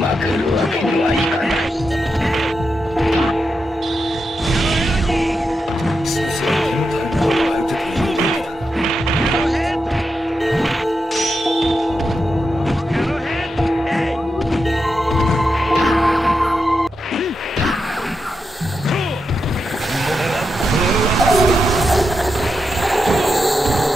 負けるわけにはいかない。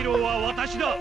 ーローは私だ。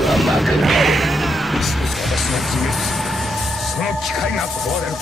は負けない私のその機械が壊れる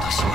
私は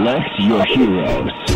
Select your heroes.